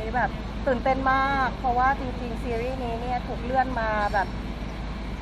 นี้แบบตื่นเต้นมาก เพราะว่าจริงๆซีรีส์นี้เนี่ยถูกเลื่อนมาแบบ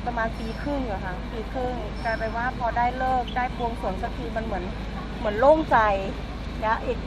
ประมาณปีครึ่งอะค่ะปีครึ่งกลายเป็นว่าพอได้เลิกได้บวงสวงสักทีมันเหมือนเหมือนโล่งใจนะอีก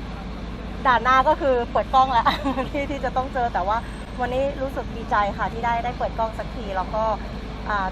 ด่านหน้าก็คือเปิดกล้องแล้วที่ที่จะต้องเจอแต่ว่าวันนี้รู้สึกดีใจค่ะที่ได้ได้เปิดกล้องสักทีแล้วก็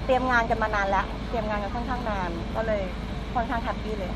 เตรียมงานกันมานานแล้ว เตรียมงานกันค่อนข้างนาน ก็เลยค่อนข้างแฮปปี้เลย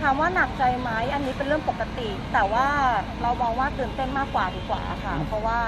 ถามว่าหนักใจไหมอันนี้เป็นเรื่องปกติ แต่ว่าเรามองว่าตื่นเต้นมากกว่าดีกว่าค่ะ เพราะว่า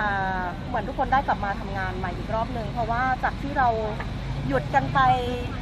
อ่าเหมือนทุกคนได้กลับมาทำงานใหม่อีกรอบหนึ่งเพราะว่าจากที่เราหยุดกันไป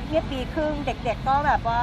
เนี่ยปีครึ่งเด็ก ๆ ก็แบบว่า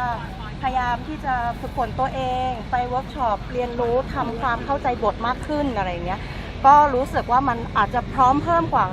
พยายามที่จะฝึกฝนตัวเอง ไปเวิร์กช็อปเรียนรู้ทำความเข้าใจบทมากขึ้นอะไรอย่างเงี้ยก็รู้สึกว่ามันอาจจะพร้อมเพิ่มกว่า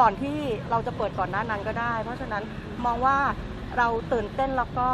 ก่อนที่เราจะเปิดก่อนหน้านั้นก็ได้ เพราะฉะนั้นมองว่าเราตื่นเต้นแล้วก็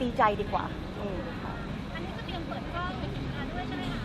ดีใจดีกว่า อืมค่ะอันนี้ก็เตรียมเปิดกล้องไปถึงงานด้วยใช่ไหมคะ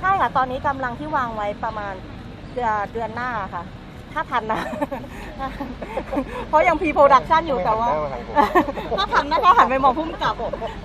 ใช่ค่ะ ตอนนี้กำลังที่วางไว้ประมาณเดือนเดือนหน้าค่ะ ถ้าทันนะ เพราะยังพีโปรดักชันอยู่แต่ว่า ถ้าทันนะคะหันไปมองพุ่มกับ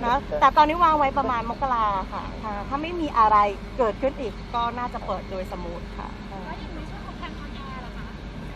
นะ แต่ตอนนี้วางไว้ประมาณมกราค่ะค่ะ ถ้าไม่มีอะไรเกิดขึ้นอีกก็น่าจะเปิดโดยสมูทค่ะ แล้วอีกในช่วงของการออนแอร์ล่ะคะ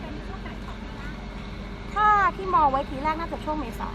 เป็นช่วงไหนของปีหน้าถ้าที่มองไว้ทีแรกน่าจะช่วงเมษา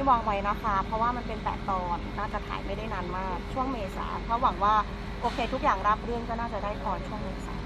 ที่มองไว้นะคะ เพราะว่ามันเป็นแปดตอนน่าจะถ่ายไม่ได้นานมากช่วงเมษาเพราะหวังว่าโอเคทุกอย่างรับเรื่องก็น่าจะได้ตอนช่วงเมษา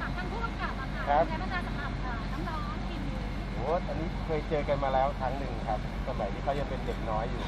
ถามทางผู้กำกับอะค่ะครับเป็นไงบ้างคะสำหรับเอ่อน้องๆทีมนี้โอ้อันนี้เคยเจอกันมาแล้วครั้งหนึ่งครับ สมัยที่เขายังเป็นเด็กน้อยอยู่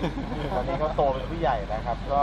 ตอนนี้เขาโตเป็นผู้ใหญ่แล้วครับ ก็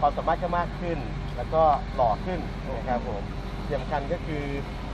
ความสามารถก็มากขึ้น แล้วก็หล่อขึ้นนะครับผมที่สำคัญก็คือ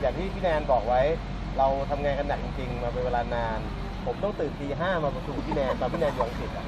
อย่างที่พี่แนนบอกไว้ เราทำงานกันหนักจริงๆ มาเป็นเวลานาน ผมต้องตื่นตีห้ามาประชุมกับพี่แนนตอนพี่แนนอยู่อังกฤษอะ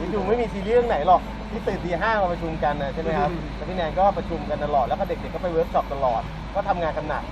พี่ดูไม่มีซีรีส์เรื่องไหนหรอกที่ตื่นตีห้ามาประชุมกันนะใช่ไหมครับแล้วพี่แนนก็ประชุมกันตลอดแล้วก็เด็กๆก็ไปเวิร์กช็อปตลอด ก็ทำงานกันหนัก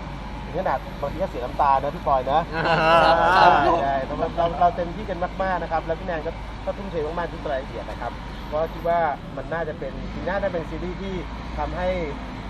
ถึงขนาดบางทีก็เสียน้ำตานะพี่ปอยนะใช่ใช่เราเราเราเต็มที่กันมากๆนะครับ แล้วพี่แนนก็ก็ทุ่มเทมากๆทุกรายละเอียดนะครับเพราะคิดว่ามันน่าจะเป็นปีหน้าน่าเป็นซีรีส์ที่ทำให้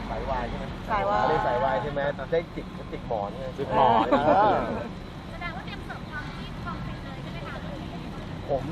สายวายใช่ไหมสายวาย เรียกสายวายใช่ไหมได้จิกจิกหมอนไงจิกหมอน เออ ผม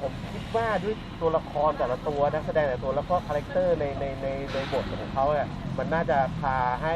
ผมคิดว่าด้วยตัวละครแต่ละตัวนักแสดงแต่ละตัวแล้วก็คาแรคเตอร์ในในในในบทของเขาเนี่ยมันน่าจะพาให้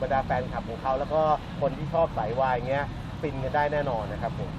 บรรดาแฟนคลับของเขา แล้วก็คนที่ชอบสายวายเงี้ยฟินกันได้แน่นอนนะครับผม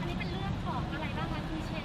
อันนี้เป็นเรื่องของอะไรบ้างคะมีเชฟ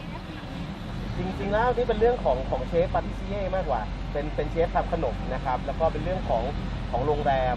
มีจริง ๆ แล้วนี่เป็นเรื่องของของเชฟปาติซิเย่มากกว่า เป็นเป็นเชฟทำขนมนะครับ แล้วก็เป็นเรื่องของของโรงแรม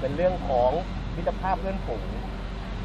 เป็นเรื่องของมิตรภาพเพื่อนฝูงพี่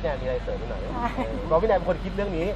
แนนมีอะไรเสริมไหมหน่อยใช่เออเพราะพี่แนนเป็นคนคิดเรื่องนี้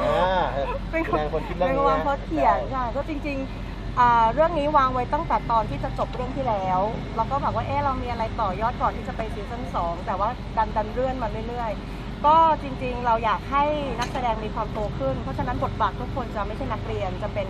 อ่าเป็นพี่แนนเป็นคนคิดเรื่องเป็นนี้วางนะโพสเขียนใช่ก็จริงๆอ่าเรื่องนี้วางไว้ตั้งแต่ตอนที่จะจบเรื่องที่แล้วเราก็แบบว่าเออเรามีอะไรต่อยอดก่อนที่จะไปซีซั่นสองแต่ว่าดันดันเลื่อนมาเรื่อยๆ ก็จริงๆ เราอยากให้นักแสดงมีความโตขึ้น เพราะฉะนั้นบทบาททุกคนจะไม่ใช่นักเรียนจะเป็น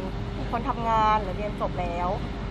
คนทำงานหรือเรียนจบแล้ว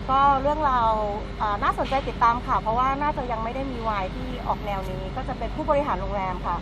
ก็เรื่องราวอ่าน่าสนใจติดตามค่ะ เพราะว่าน่าจะยังไม่ได้มีวายที่ออกแนวนี้ ก็จะเป็นผู้บริหารโรงแรมค่ะ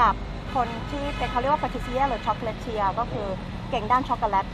กับคนที่เป็นเขาเรียกว่าปาติเซียหรือช็อกโกแลตเชียก็คือเก่งด้านช็อกโกแลต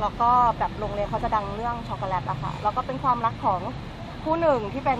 แล้วก็แบบโรงเรียนเขาจะดังเรื่องช็อกโกแลตอะค่ะแล้วก็เป็นความรักของผู้หนึ่งที่เป็น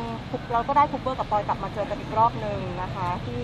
เราก็ได้คูเปอร์กับปอยกลับมาเจอกันอีกรอบหนึ่งนะคะ ที่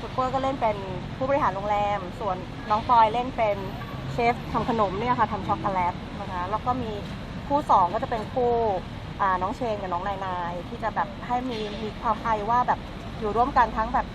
คูเปอร์ก็เล่นเป็นผู้บริหารโรงแรม ส่วนน้องปอยเล่นเป็นเชฟทำขนมเนี่ยค่ะทำช็อกโกแลตนะคะแล้วก็มีคู่สองก็จะเป็นคู่น้องเชนกับน้องนายนายที่จะแบบให้มีมีความไอว่าแบบอยู่ร่วมกันทั้งแบบ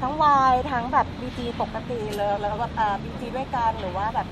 ทั้งวายทั้งแบบบีจีปกติเลยแล้วก็บีจีด้วยกันหรือว่าแบบ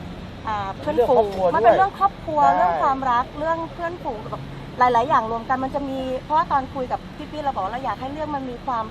อ่าเพื่อนฝูงมันเป็นเรื่องครอบครัวเรื่องความรักเรื่องเพื่อนฝูงแบบหลาย ๆ อย่างรวมกันมันจะมี เพราะว่าตอนคุยกับพี่ๆเราบอกว่าเราอยากให้เรื่องมันมีความ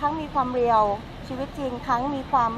ทั้งมีความเรียวชีวิตจริง ทั้งมีความ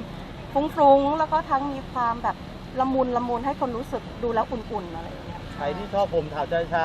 ฟุ้งๆแล้วก็ทั้งมีความแบบละมุนละมุนให้คนรู้สึกดูแล้วอุ่น ๆ อะไรอย่างเงี้ยใครที่ชอบผมทาวเจ้าชา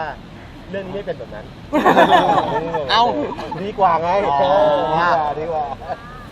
เรื่องนี้ไม่เป็นแบบนั้น เอ้าดีกว่าไงอ๋อเออดีกว่าดีกว่า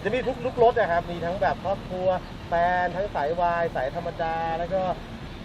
จะมีทุกลุกรสนะครับ มีทั้งแบบครอบครัวแฟนทั้งสายวาย สายธรรมดา แล้วก็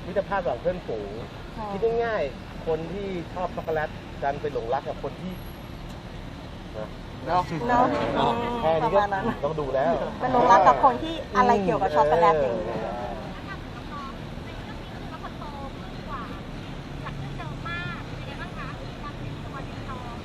มิตรภาพแบบเพื่อนฝูงคิดง่ายๆคนที่ชอบช็อกโกแลตกันไปหลงรักกับคนที่นะเนาะเนาะอืมแค่ปนี้ระก็มาณนั้นต้องดูแล้ว เป็นหลงรักกับคนที่อะไรเกี่ยวกับช็อกโกแลตอย่างเงี้ยถ้าทำน้องๆในเรื่องนี้คือว่าคนโตขึ้นกว่าจากเรื่องเดิมมากเป็นยังไงบ้างคะความเป็นตัวเป็นตอง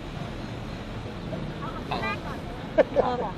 เอาคนแรกก่อน เออค่ะ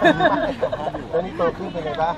เออไม่ได้ยินตอนนี้โตขึ้นเป็นไงบ้าง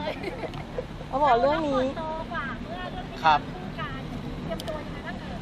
โอเขาบอกเรื่องนี้ โตกว่าเมื่อเรื่องที่ครับคู่กันเตรียมตัวยังไงบ้างเอ่ย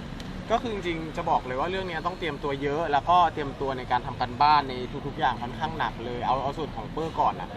ก็คือจริงๆ จะบอกเลยว่าเรื่องเนี้ยต้องเตรียมตัวเยอะ แล้วก็เตรียมตัวในการทำกันบ้านในทุกๆ อย่างค่อนข้างหนักเลย เอาเอาส่วนของเปอร์ก่อนอะ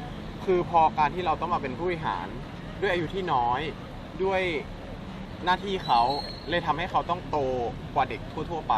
คือพอการที่เราต้องมาเป็นผู้บริหาร ด้วยอายุที่น้อยด้วยหน้าที่เขาเลยทำให้เขาต้องโตกว่าเด็กทั่วๆไป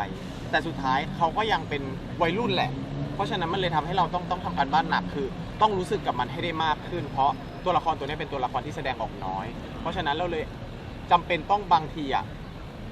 แต่สุดท้ายเขาก็ยังเป็นวัยรุ่นแหละ เพราะฉะนั้นมันเลยทำให้เราต้องต้องทำการบ้านหนักคือ ต้องรู้สึกกับมันให้ได้มากขึ้น เพราะตัวละครตัวนี้เป็นตัวละครที่แสดงออกน้อย เพราะฉะนั้นเราเลยจำเป็นต้องบางทีอะ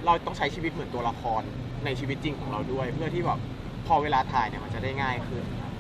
เราต้องใช้ชีวิตเหมือนตัวละครในชีวิตจริงของเราด้วย เพื่อที่แบบพอเวลาถ่ายเนี่ยมันจะได้ง่ายขึ้นครับ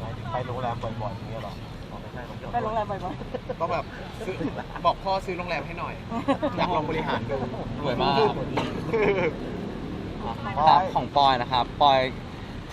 หมายถึงไปโรงแรมบ่อยๆอย่างเงี้ยเหรออ๋อไม่ใช่ไปโรงแรมบ่อยก็แบบซื้อบอกพ่อซื้อโรงแรมให้หน่อยอยากลองบริหารดู รวยมากอ๋อครับของปอยนะครับ ปอย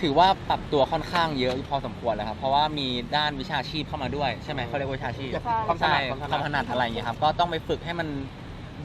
ถือว่าปรับตัวค่อนข้างเยอะพอสมควรแล้วครับเพราะว่ามีด้านวิชาชีพเข้ามาด้วยใช่ไหมเขาเรียกว่าวิชาชีพความถใช่นัดความถนัดอะไรอย่างเงี้ยครับก็ต้องไปฝึกให้มัน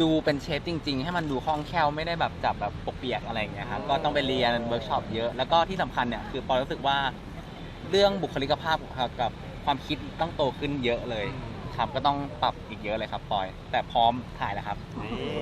ดูเป็นเชฟจริง ๆ ให้มันดูคล่องแคล่วไม่ได้แบบจับแบบปกเปียกอะไรอย่างเงี้ยครับก็ต้องไปเรียนเวิร์กช็อปเยอะแล้วก็ที่สำคัญเนี่ยคือปอยรู้สึกว่า เรื่องบุคลิกภาพกับความคิดต้องโตขึ้นเยอะเลยครับก็ต้องปรับอีกเยอะเลยครับปอย แต่พร้อมถ่ายแล้วครับ ถัดมาเลยค่ะ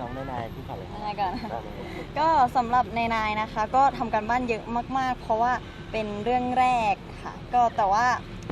น้องเชนกับน้องนายนายให้น้องแม่นายพูดก่อนเลยยังไงก่อนได้เลยก็สำหรับในนายนะคะ ก็ทำการบ้านเยอะมาก ๆ เพราะว่าเป็นเรื่องแรกค่ะ ก็แต่ว่า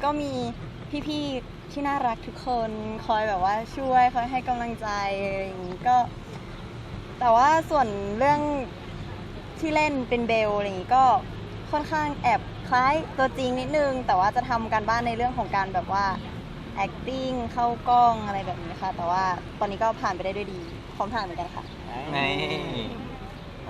ก็มีพี่ๆที่น่ารักทุกคนคอยแบบว่าช่วยคอยให้กำลังใจอะไรอย่างนี้ก็ แต่ว่าส่วนเรื่องที่เล่นเป็นเบลอะไรอย่างนี้ก็ค่อนข้างแอบคล้ายตัวจริงนิดนึง แต่ว่าจะทำการบ้านในเรื่องของการแบบว่า acting เข้ากล้องอะไรแบบนี้ค่ะ แต่ว่าตอนนี้ก็ผ่านไปได้ด้วยดีพร้อมผ่านเหมือนกันค่ะ ใน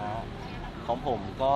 ฮะของผมก็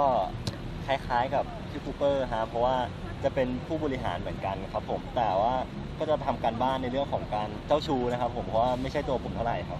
คล้ายๆกับพี่คูเปอร์ฮะเพราะว่าจะเป็นผู้บริหารเหมือนกันครับผมแต่ว่าก็จะทำการบ้านในเรื่องของการเจ้าชู้นะครับ ผมเพราะว่าไม่ใช่ตัวผมเท่าไหร่ครับ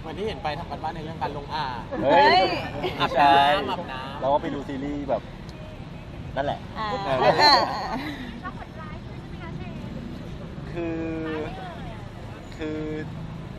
เหมือนที่เห็นไปทำกันบ้านในเรื่องการลงอ่างเฮ้ย อาบใช่น้ำอาบน้ำ เราก็ไปดูซีรีส์แบบ นั่นแหละ อ่าเออแล้วก็ คือร้ายไม่เอ่ยคือ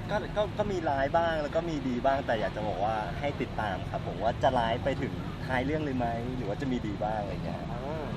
ก็ก็ก็มีร้ายบ้างแล้วก็มีดีบ้างแต่อยากจะบอกว่าให้ติดตามครับผมว่าจะร้ายไปถึงท้ายเรื่องเลยไหมหรือว่าจะมีดีบ้างอะไรเงี้ย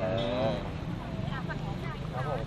เอออะฝั่งน้องนายครับผม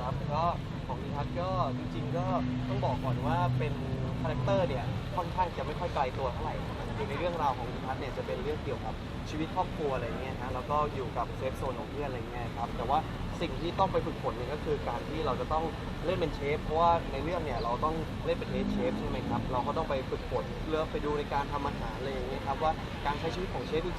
ครับก็ของนิทัศน์ก็จริงๆก็ต้องบอกก่อนว่าเป็นคาแรคเตอร์เนี่ยค่อนข้างจะไม่ค่อยไกลตัวเท่าไหร่จริงๆในเรื่องราวของนิทัศน์เนี่ยจะเป็นเรื่องเกี่ยวกับชีวิตครอบครัวอะไรเงี้ยฮะแล้วก็อยู่กับเซฟโซนของเพื่อนอะไรเงี้ยครับแต่ว่า สิ่งที่ต้องไปฝึกฝนเนี่ยก็คือการที่เราจะต้องเล่นเป็นเชฟเพราะว่าในเรื่องเนี่ยเราต้องเล่นเป็นเฮดเชฟใช่ไหมครับเราก็ต้องไปฝึกฝนเลือกไปดูในการทำอาหารอะไรอย่างเงี้ยครับว่าการใช้ชีวิตของเชฟจ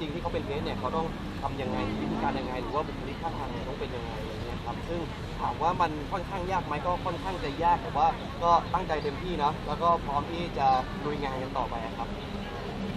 ริงๆที่เขาเป็นเฮดเนี่ยเขาต้องทำยังไงวิธีการยังไง หรือว่าบุคลิกท่าทางเนี่ยต้องเป็นยังไงอะไรเงี้ยครับซึ่งถามว่ามันค่อนข้างยากไหมก็ค่อนข้างจะยากแต่ว่าก็ตั้งใจเต็มที่เนาะแล้วก็พร้อมที่จะลุยงานกันต่อไปอะครับ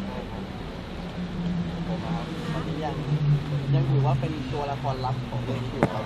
ใช่ครับผมนะครับ ยังยังถือว่าเป็นตัวละครลับของเรื่องนี้อยู่ครับ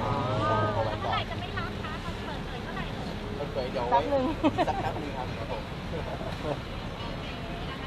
เอาไว้เมื่ก่ออไหนร่จะไม่รับคะตอนเปิดเผยเมื่อไหร่เอ่ยเปิดเผยเดี๋ยวแป๊บนึง สักแป๊บนึงครับครับผม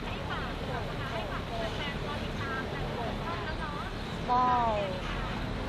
ให้ฝากนะคะให้ฝากแฟนๆรอติดตามกันช่องแล้วเนาะได้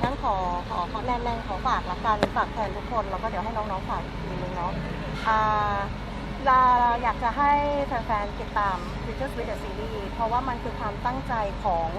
งั้นขอขอขอแนนๆขอฝากละกันฝากแทนทุกคนแล้วก็เดี๋ยวให้น้องๆฝากอีกทีนึงเนาะอ่าเราอยากจะให้แฟนๆติดตาม Future Switch the Series เพราะว่ามันคือความตั้งใจของ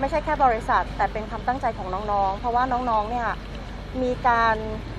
ไม่ใช่แค่บริษัท แต่เป็นความตั้งใจของน้องๆ เพราะว่าน้องๆ เนี่ยมีการ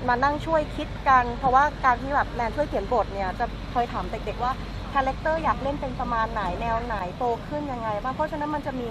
มานั่งช่วยคิดกัน เพราะว่าการที่แบบแนนช่วยเขียนบทเนี่ยจะเคยถามเด็กๆว่าคาแรคเตอร์อยากเล่นเป็นประมาณไหนแนวไหนโตขึ้นยังไงบ้างเพราะฉะนั้นมันจะมี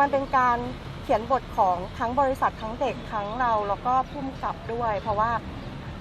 มันเป็นการเขียนบทของทั้งบริษัททั้งเด็กทั้งเราแล้วก็พุ่มกับด้วย เพราะว่า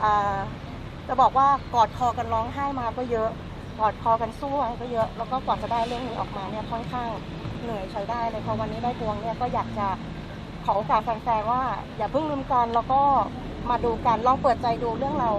อ่าจะบอกว่ากอดคอกันร้องไห้มาก็เยอะกอดคอกันสู้มาก็เยอะแล้วก็กว่าจะได้เรื่องนี้ออกมาเนี่ยค่อนข้าง เหนื่อยใช้ได้เลยพอวันนี้ได้พวงเนี่ยก็อยากจะขอโอกาสแฟนๆว่า อย่าเพิ่งลืมกันแล้วก็มาดูกันลองเปิดใจดูเรื่องเรา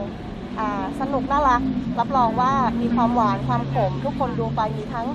อ่าสนุกน่ารัก รับรองว่ามีความหวานความขม ทุกคนดูไปมีทั้ง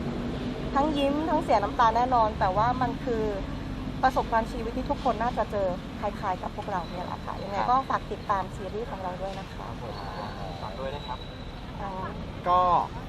ทั้งยิ้มทั้งเสียน้ำตาแน่นอน แต่ว่ามันคือประสบการณ์ชีวิตที่ทุกคนน่าจะเจอคล้ายๆกับพวกเราเนี่ยแหละค่ะยังไงก็ฝากติดตามซีรีส์ของเราด้วยนะคะฝากด้วยนะครับอ่าก็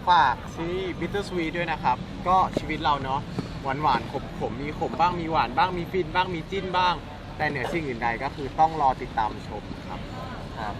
ฝากซีรีส์ Bitter Sweet ด้วยนะครับ ก็ชีวิตเราเนาะ หวานหวานขมขมมีขมบ้างมีหวานบ้างมีฟินบ้างมีจิ้นบ้าง แต่เหนือสิ่งอื่นใดก็คือต้องรอติดตามชมครับครับ